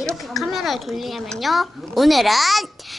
이렇게 카메라를 돌리냐면요. 오늘은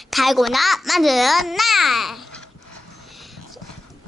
달고나 만드는 날.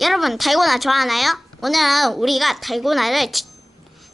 여러분 달고나 좋아하나요? 오늘은 우리가 달고나를 치-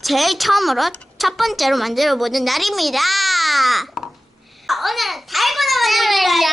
제일 처음으로 첫 번째로 만들어 보는 날입니다. 오늘은 달고나 만드는 날입니다.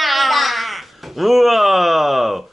우와.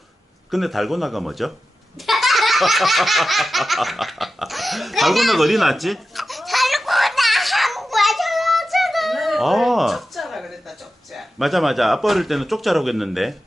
근데 달고나가 뭐죠? 달고나가 어디 났지? 달고나 한국에 저러잖 아. 아, 쪽자라 그랬다 쪽자. 맞아 맞아. 아빠 어릴 때는 쪽자라고 했는데.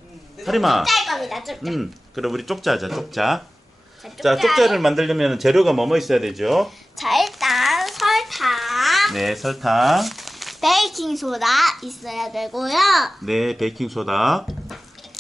하리마. 짤 겁니다. 쪽. 음, 그럼 우리 쪽자자 쪽자. 자, 자, 쪽자를 만들려면 재료가 뭐뭐 있어야 되죠? 자 일단 설탕, 네, 설탕. 베이킹 소다 있어야 되고요. 네, 베이킹 소다.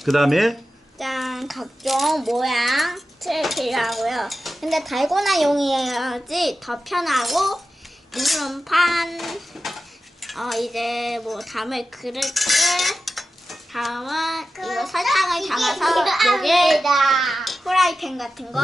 그다음에 짠 각종 모양 틀 필요하고요. 근데 달고나 용이어야지 더 편하고 물론판 어 이제 뭐 담을 그릇을 다음은 이거 설탕을 담아서 여기 프라이팬 같은 거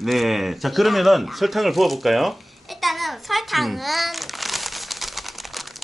네. 자, 그러면은 설탕을 부어 볼까요? 일단은 설탕은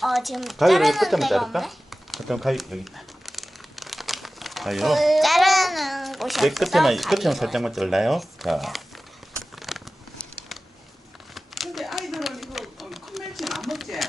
어 지금 가위로 자르는 끝에 데가 자를까? 없네. 잠깐 가위 여기 있다. 가위로. 자르는 곳이 네, 없어서 끝에만 가위로. 끝에만 살짝만 잘라요. 자, 근데 아이들은 이거 어, 큰 멸치는 안 먹지.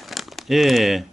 예.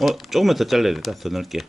어, 조금만 더 잘라야 되다. 더 넓게.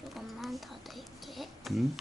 조금만 더 넣을게. 음.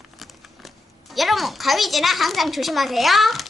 여러분 가위질은 항상 조심하세요.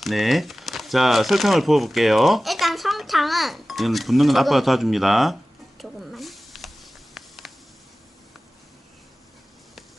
네. 자, 설탕을 부어 볼게요. 일단 설탕은 이건 붓는 건 아빠가 도와줍니다. 조금만.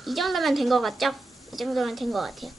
이 정도면 된 것 같죠? 이 정도면 된 것 같아요.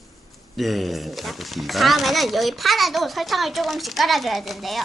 예, 다 됐습니다. 다음에는 여기 판에도 설탕을 조금씩 깔아줘야 된대요.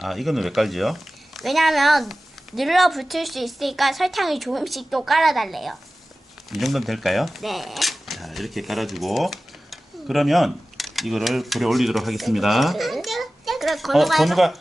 아, 이거는 왜 깔지요? 왜냐하면 눌러 붙을 수 있으니까 설탕을 조금씩 또 깔아달래요. 이 정도면 될까요? 네. 자, 이렇게 깔아주고 그러면 이거를 불에 올리도록 하겠습니다. 그래 어, 건우가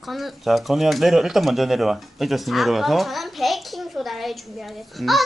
건우 자, 건우야 내려 일단 먼저 내려와. 자, 그럼 내려와서 저는 베이킹 소다를 준비하겠습니다. 음. 어, 나,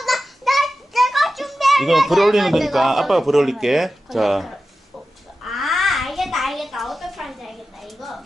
나, 내가 준비해. 이거 불에 올리는 거니까 아빠가 불에 올릴게. 자, 어, 아, 알겠다, 알겠다. 어떻게 하는지 알겠다. 이거.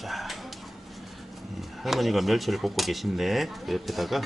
할머니가 멸치를 볶고 계신데 그 옆에다가.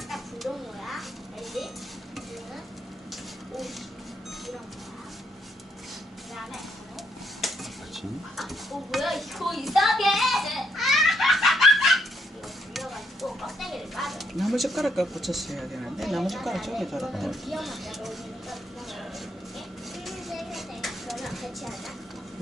나무 젓가락 갖고 해야 되는데 나무 젓가락 저기 하자.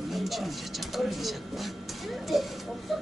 멸치는 이제 젓가락이 자꾸. 근데 없어?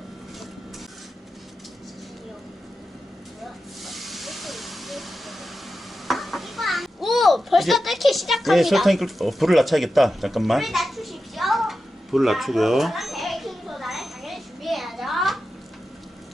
오 벌써 이제- 끓기 시작합니다. 네, 설탕이 끓 어, 불을 낮춰야겠다. 잠깐만. 불 낮추십시오. 불 낮추고요. 베이킹 소다를 당연히 준비해야죠.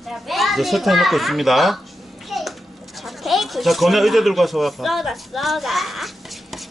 자, 이제 설탕 넣고 있습니다. 자, 자, 건우 의자 들고 와서 와봐. 써다 써다.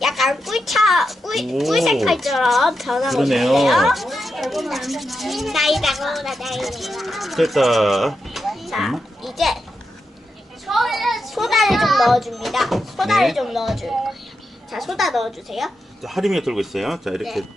약간 꿀차 꿀 오. 꿀색깔처럼 변하고 그러네요. 있어요. 나이다고 나이다. 됐다. 자, 이제 소다를 좀 넣어줍니다. 소다를 네. 좀 넣어줄 거예요. 자, 소다 넣어주세요. 자, 하림이가 들고 있어요. 자, 이렇게 네.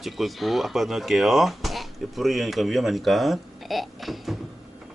찍고 있고 아빠 넣을게요. 네. 불을 여니까 위험하니까. 네.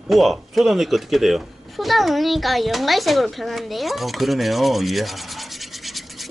우와, 소다 넣으니까 어떻게 돼요? 소다 넣으니까 연갈색으로 변한대요. 어, 그러네요. 이야.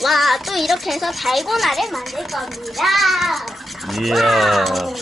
와, 또 이렇게 해서 달고나를 만들 겁니다. 이야. 달고나,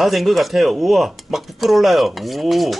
다 된 것 같아요. 우와, 막 부풀어 올라요. 오, 오,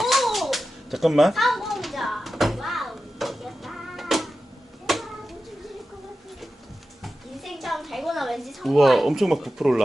잠깐만. 성공자. 와우, 이겼다. 인생처럼 달고나 왠지 성공. 우와, 엄청 막 부풀어 올라.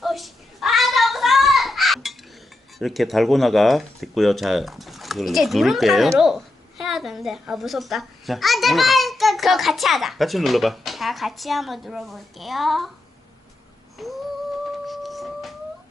어씨, 아, 나 무서워. 이렇게 달고나가 됐고요. 자, 이걸 이제 누를 거예요. 누름판으로 해야 되는데 아 무섭다. 자, 아 눌러봐. 내가 그럼 같이 하자. 같이 눌러봐. 자 같이 한번 눌러볼게요.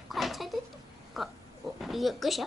과연 됐? 거, 어, 이게 끝이야?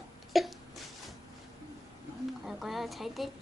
아이고야 잘 됐.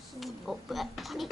어 뭐야 다리?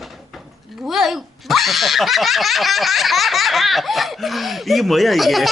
뭐야 이거? 이게 뭐야, 이게? 이게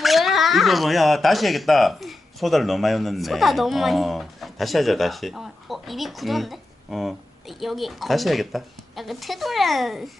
뭐야? 이거 뭐야? 다시 해야겠다. 소다를 너무 많이 넣네. 소다 너무 많이. 어, 다시 하자, 다시. 어, 어 입이 굳었는데? 어, 여기 다시 해야겠다. 약간 테두리는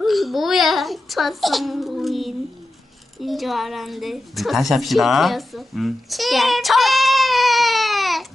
어이, 뭐야 첫 성공인 줄 알았는데 네, 다시 합시다. 음, 실패.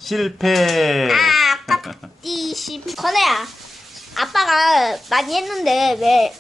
실패. 아, 아깝디 십. 건우야, 아빠가 많이 했는데 왜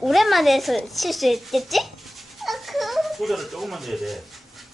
오랜만에 해서 실수했겠지? 소자를 조금만 줘야 돼.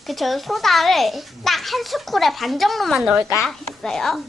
그쵸 소다를 딱 한 스쿨에 반 정도만 넣을까 했어요.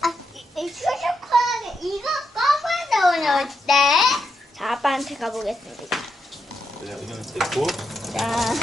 아, 이 수수콜하게 이거 꺼서 넣으면 어때? 자, 아빠한테 가보겠습니다. 그래, 이거는 됐고. 자,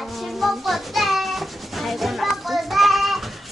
아침 먹고 때, 달고나. 먹고 때,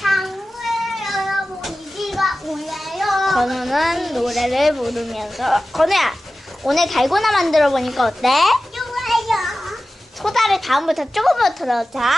장구에 여러분 이기가 오예요. 건우는 노래를 부르면서 건우야, 오늘 달고나 만들어 보니까 어때? 좋아요. 소다를 다음부터 조금부터 넣자.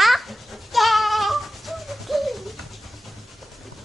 예.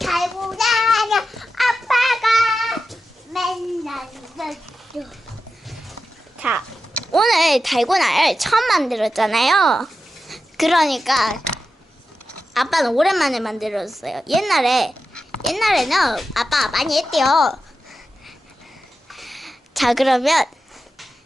달고나냐 아빠가 맨날 넣죠. 자, 오늘 달고나를 처음 만들었잖아요. 그러니까 아빠는 오랜만에 만들었어요. 옛날에 옛날에는 아빠가 많이 했대요. 자, 그러면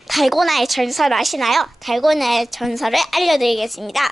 달고나의 전설 아시나요? 달고나의 전설을 알려드리겠습니다.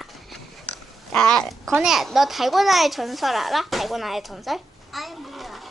자, 건우야, 너 달고나의 전설 알아? 달고나의 전설? 아니 뭐야?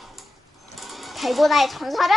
달고나의 전설은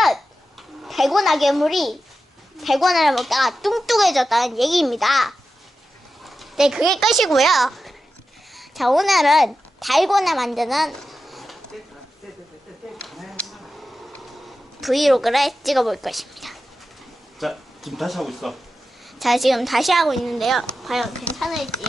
달고나 괴물이 달고나를 먹다가 뚱뚱해졌다는 얘기입니다. 네, 그게 끝이고요. 자, 오늘은 달고나 만드는 브이로그를 찍어볼 것입니다. 자, 지금 다시 하고 있어. 자, 지금 다시 하고 있는데요. 과연 괜찮을지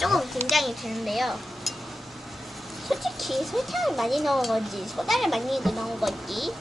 조금 긴장이 되는데요. 솔직히 설탕을 많이 넣은 건지 소다를 많이 넣은 건지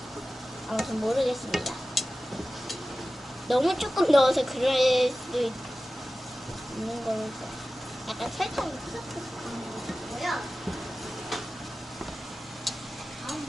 아무튼 모르겠습니다. 너무 조금 넣어서 그럴 수 있- 있는 거로 약간 설탕이 푸석푸석한 거 같고요. 다음.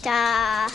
자,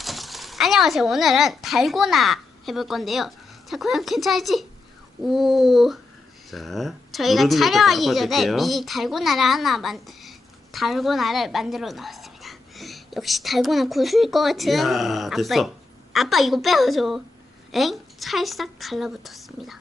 안녕하세요. 오늘은 달고나 해볼 건데요. 자, 과연 괜찮을지? 오, 자, 저희가 촬영하기 전에. 이 달고나를 하나 만 달고나를 만들어 놨습니다. 역시 달고나 고수일 것 같은 이야, 됐어. 아빠. 아빠 이거 빼야죠. 엥? 찰싹 달라붙었습니다.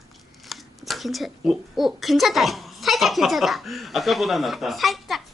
이제 괜찮. 오. 오, 괜찮다. 살짝 괜찮다. 아까보다 낫다. 살짝.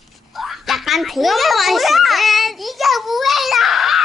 약간 도마와시는 이게 뭐예요?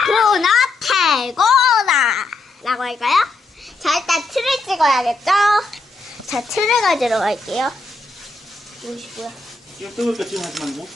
도나 달고나라고 할까요? 자 일단 틀을 찍어야겠죠? 자 틀을 가지러 갈게요. 이것이 뭐야? 이거 뜨거울 까 지금 하지 말고.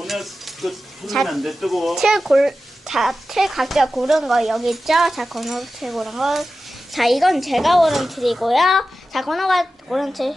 보면 그 자, 손이 안 돼, 뜨거워. 틀 골, 자, 틀 각자 고른 거 여기 있죠? 자, 건호 틀 고른 거. 자, 이건 제가 고른 틀이고요. 자, 건호가 고른 틀은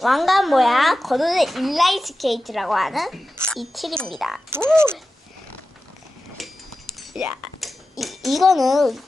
왕관 모양, 건호는 인라인 스케이트라고 하는 이 틀입니다. 우! 야, 이, 이거는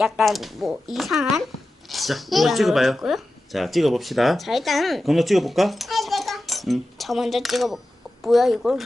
약간 뭐 이상한 자, 이거 찍어봐요. 있고요. 자, 찍어봅시다. 자, 일단 건너 찍어볼까? 아 내가 응. 저 먼저 찍어보. 뭐야 이거?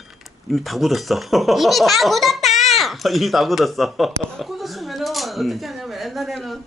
이미 다 굳었어. 이미 다 묻었다. 이미 다 굳었어. 굳었으면은 어떻게 하냐면 옛날에는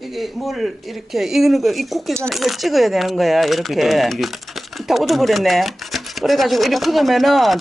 이게 뭘 이렇게 이거는 거이 전에 이걸 찍어야 되는 거야 이렇게 그러니까 이게 다 굳어버렸네. 그래가지고 이렇게 굳으면은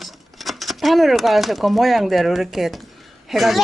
바늘을 가서 그 모양대로 이렇게 해가지고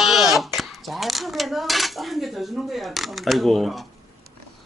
잘 하면은 또 한 개 더 주는 거야. 아이고.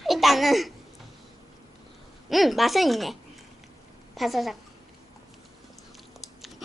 일단은 음 맛은 있네. 바사삭.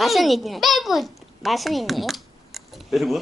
맛은 있네. 빼고 맛은 있네. 그리고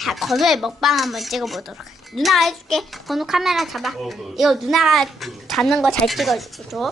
자 건우의 먹방 한번 찍어보도록 할게. 누나가 해줄게. 건우 카메라 잡아. 어, 그- 이거 누나가 잡는 거 잘 찍어줘.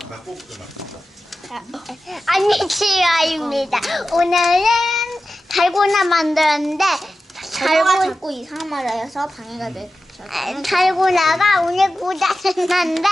자, 안녕하십니까. 오늘은 달고나 만들었는데 달고 달고 자꾸 이상한 말을 해서 방해가 돼. 아, 달고나가 오늘 고장났는데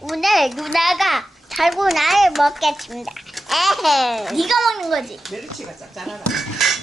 오늘 누나가 달고나를 먹겠습니다. 에헤. 네가 먹는 거지. 멸치가 짭짤하다.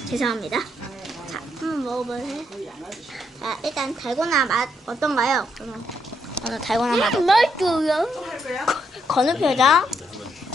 죄송합니다. 자, 한번 먹어볼래? 자, 일단 달고나 맛 어떤가요? 그러면 오늘 달고나 맛 어때요? 맛있어요. 할 거야? 건우 표정.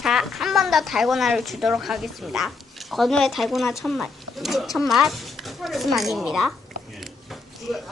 자, 한 번 더 달고나를 주도록 하겠습니다. 건우의 달고나 첫 맛. 첫 맛. 수만입니다.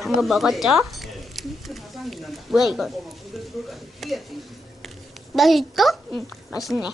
방금 먹었죠? 뭐야 이거? 맛있어? 응, 맛있네.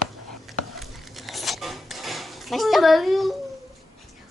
맛있어?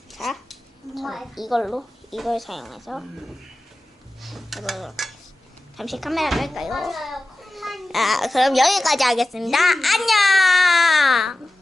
자, 자, 이걸로 이걸 사용해서 잠시 카메라 끌까요? 아, 그럼 여기까지 하겠습니다. 안녕.